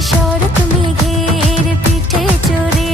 কিশোর, তুমি ঘের পিঠে চড়ে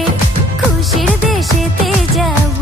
খুশির দেশেতে যাব।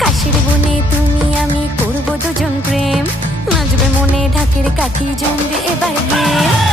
কাশির বনে তুমি, আমি করব দুজন প্রেম। নাচবে মনে ঢাকের কাঠি, জমবে এবার গিয়ে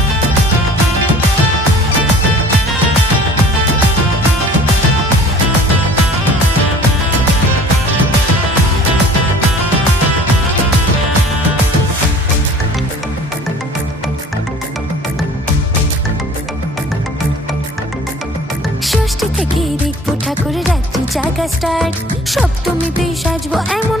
কি দেখব ঠাকুরের রাত্রি জায়গা স্টার্ট সপ্তমীতেই সাজবো এমন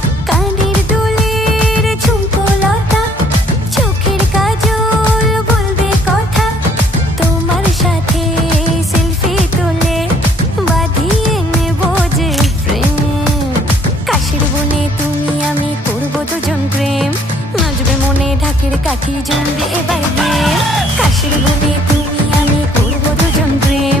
কাশির বনে তুমি আমি করব দুজন প্রেম।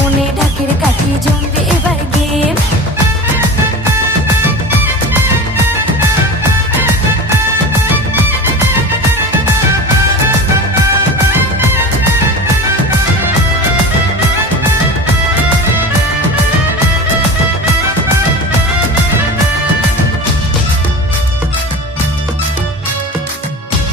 মনে ডাকের কাঠি জমবে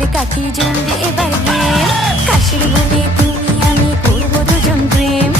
কাঠের কাঠি জমবে এবার গেম কাশির বনে তুমি, আমি করব দুজন প্রেম।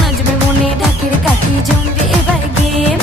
নাচবে বনে ঢাকের কাঠি জমবে এবার গেম।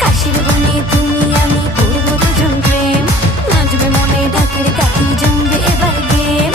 কাশির বনে তুমি, আমি করব দুজন প্রেম। নাচবে মনে ঢাকের কাঠি জমবে এবার গেম।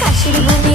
কাশির বনে